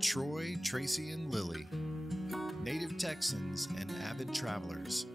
Troy, Tracy, and Lily, native Texans and avid travelers,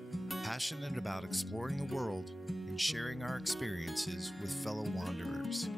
passionate about exploring the world and sharing our experiences with fellow wanderers.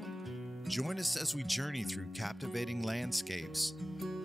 Join us as we journey through captivating landscapes,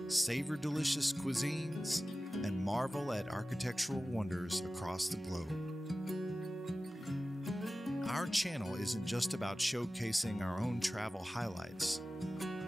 savor delicious cuisines, and marvel at architectural wonders across the globe. Our channel isn't just about showcasing our own travel highlights.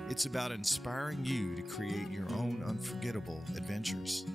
It's about inspiring you to create your own unforgettable adventures.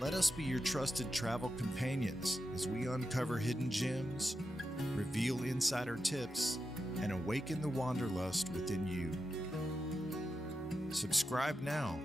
Let us be your trusted travel companions as we uncover hidden gems, reveal insider tips, and awaken the wanderlust within you. Subscribe now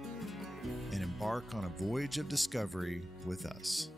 and embark on a voyage of discovery with us.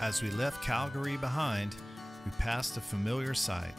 As we left Calgary behind, we passed a familiar sight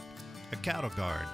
a cattle guard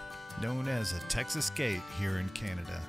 known as a Texas Gate here in Canada.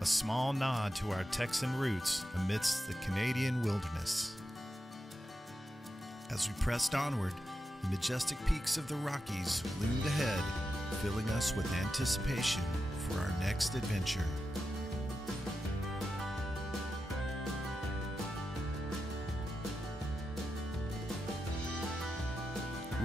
A small nod to our Texan roots amidst the Canadian wilderness. As we pressed onward, the majestic peaks of the Rockies loomed ahead, filling us with anticipation for our next adventure.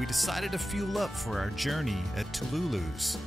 We decided to fuel up for our journey at Tooloulou's,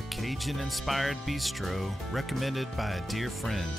a Cajun inspired bistro recommended by a dear friend.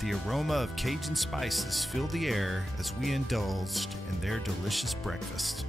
The aroma of Cajun spices filled the air as we indulged in their delicious breakfast.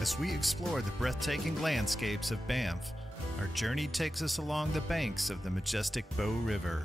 As we explore the breathtaking landscapes of Banff, our journey takes us along the banks of the majestic Bow River,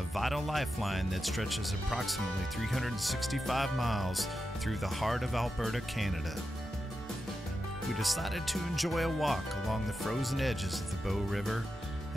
a vital lifeline that stretches approximately 365 miles through the heart of Alberta, Canada. We decided to enjoy a walk along the frozen edges of the Bow River,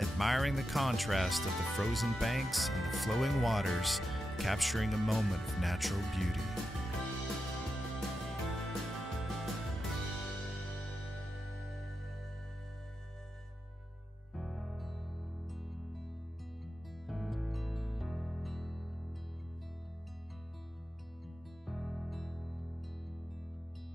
admiring the contrast of the frozen banks and the flowing waters, capturing a moment of natural beauty.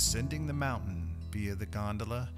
Ascending the mountain via the gondola,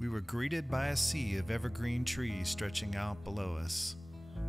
we were greeted by a sea of evergreen trees stretching out below us,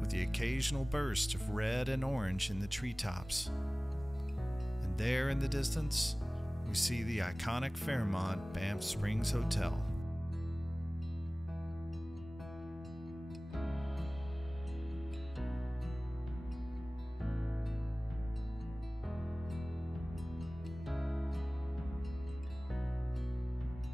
with the occasional burst of red and orange in the treetops. And there in the distance, we see the iconic Fairmont Banff Springs Hotel.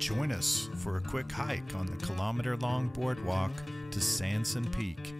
Join us for a quick hike on the kilometer long boardwalk to Sanson Peak.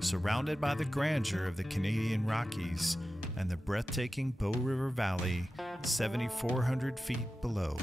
Surrounded by the grandeur of the Canadian Rockies and the breathtaking Bow River Valley, 7,400 feet below.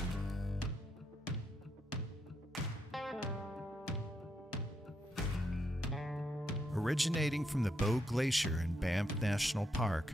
Originating from the Bow Glacier in Banff National Park,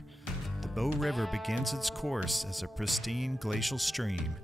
the Bow River begins its course as a pristine glacial stream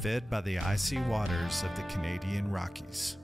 fed by the icy waters of the Canadian Rockies.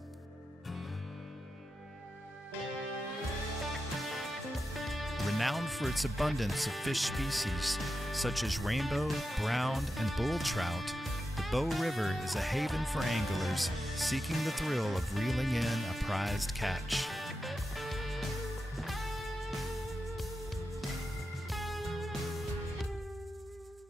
Renowned for its abundance of fish species such as rainbow, brown, and bull trout, the Bow River is a haven for anglers seeking the thrill of reeling in a prized catch.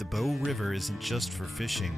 The Bow River isn't just for fishing.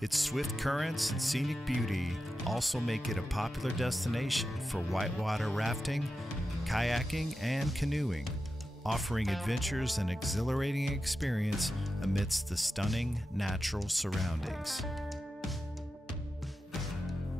Its swift currents and scenic beauty also make it a popular destination for whitewater rafting, kayaking, and canoeing, offering adventures and exhilarating experience amidst the stunning natural surroundings.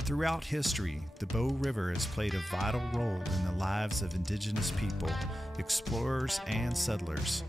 Throughout history, the Bow River has played a vital role in the lives of indigenous people, explorers, and settlers.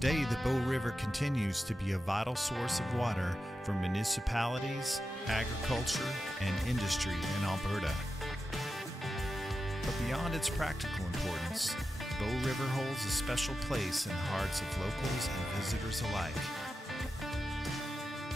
Today, the Bow River continues to be a vital source of water for municipalities, agriculture, and industry in Alberta. But beyond its practical importance, Bow River holds a special place in the hearts of locals and visitors alike.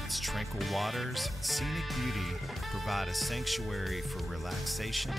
Its tranquil waters and scenic beauty provide a sanctuary for relaxation,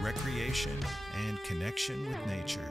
recreation, and connection with nature.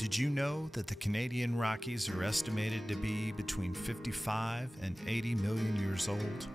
Did you know that the Canadian Rockies are estimated to be between 55 and 80 million years old,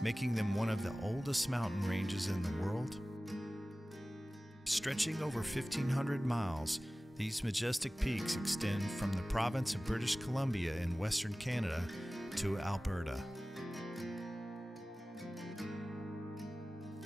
making them one of the oldest mountain ranges in the world? Stretching over 1,500 miles, these majestic peaks extend from the province of British Columbia in western Canada to Alberta.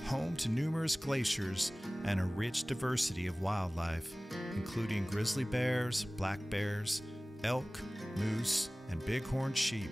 Home to numerous glaciers and a rich diversity of wildlife, including grizzly bears, black bears, elk, moose, and bighorn sheep.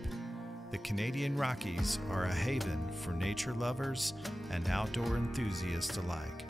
The Canadian Rockies are a haven for nature lovers and outdoor enthusiasts alike.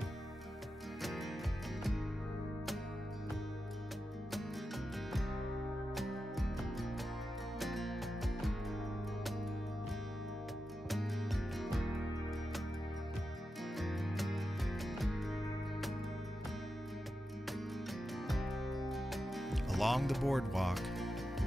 Along the boardwalk,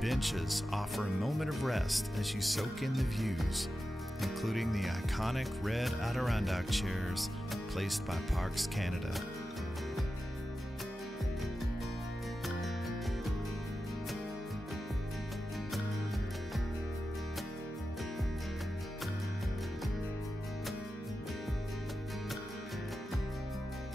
benches offer a moment of rest as you soak in the views, including the iconic red Adirondack chairs placed by Parks Canada.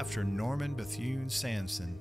After Norman Bethune Sanson,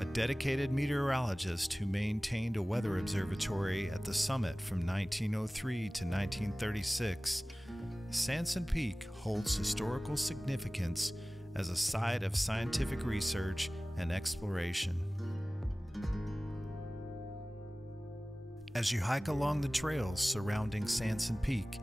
a dedicated meteorologist who maintained a weather observatory at the summit from 1903 to 1936, Sanson Peak holds historical significance as a site of scientific research and exploration. As you hike along the trails surrounding Sanson Peak,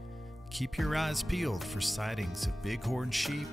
keep your eyes peeled for sightings of bighorn sheep,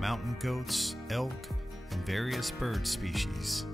mountain goats, elk, and various bird species.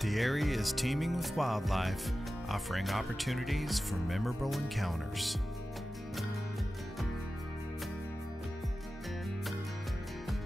The area is teeming with wildlife, offering opportunities for memorable encounters.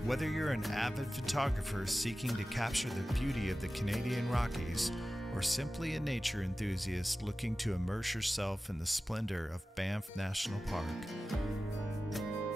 Whether you're an avid photographer seeking to capture the beauty of the Canadian Rockies, or simply a nature enthusiast looking to immerse yourself in the splendor of Banff National Park,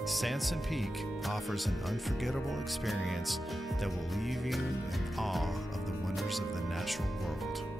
Sanson Peak offers an unforgettable experience that will leave you in awe of the wonders of the natural world.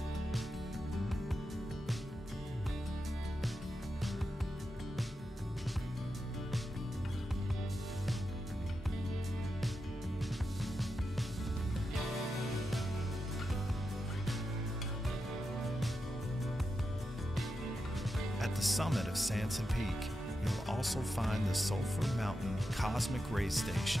Summit of Sanson Peak, you'll also find the Sulphur Mountain Cosmic Ray Station,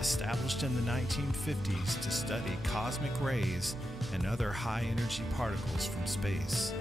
established in the 1950s to study cosmic rays and other high energy particles from space.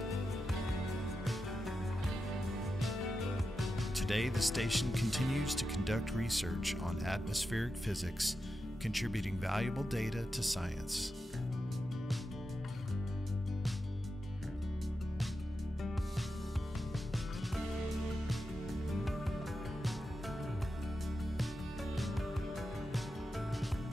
Today, the station continues to conduct research on atmospheric physics, contributing valuable data to science.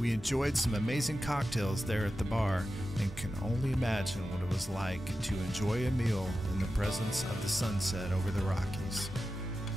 We enjoyed some amazing cocktails there at the bar and can only imagine what it was like to enjoy a meal in the presence of the sunset over the Rockies.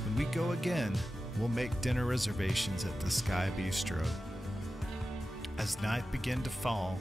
When we go again, we'll make dinner reservations at the Sky Bistro. As night began to fall,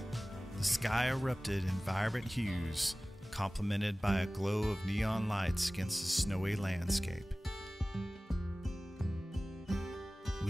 the sky erupted in vibrant hues, complemented by a glow of neon lights against the snowy landscape.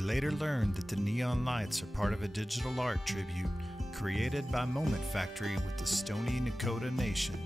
Later learned that the neon lights are part of a digital art tribute created by Moment Factory with the Stoney Nakoda Nation,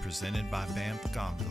presented by Banff Gondola.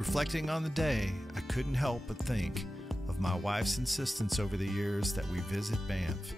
Reflecting on the day, I couldn't help but think of my wife's insistence over the years that we visit Banff.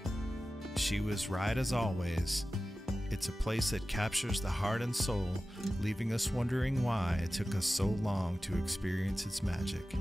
She was right as always. It's a place that captures the heart and soul, leaving us wondering why it took us so long to experience its magic.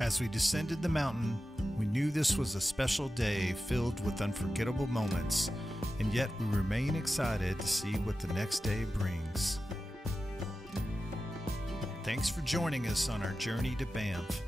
As we descended the mountain, we knew this was a special day filled with unforgettable moments, and yet we remain excited to see what the next day brings. Thanks for joining us on our journey to Banff.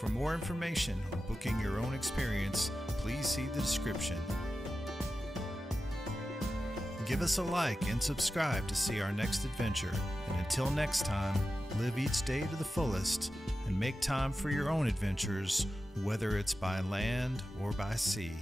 For more information on booking your own experience, please see the description. Give us a like and subscribe to see our next adventure. And until next time, live each day to the fullest and make time for your own adventures, whether it's by land or by sea.